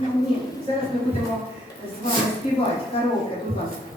Ні, зараз ми будемо з вами співати караоке, будь ласка.